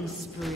Killing spree.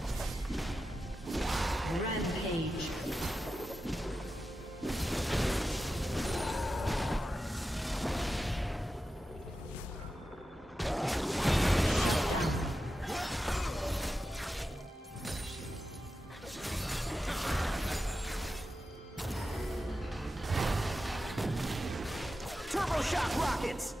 Shock rockets!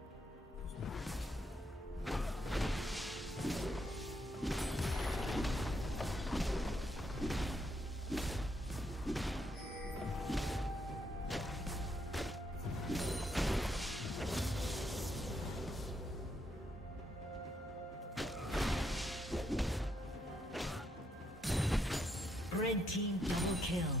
Team double kill.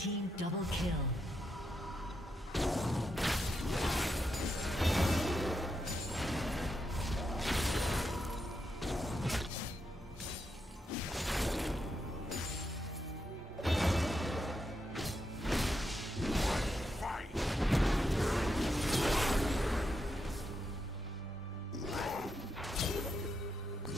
Team double kill.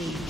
Rampage.